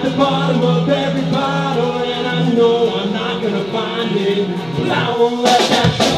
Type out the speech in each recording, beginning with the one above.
at the bottom of every bottle, and I know I'm not gonna find it, but I won't let that.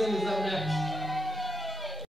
eles a minha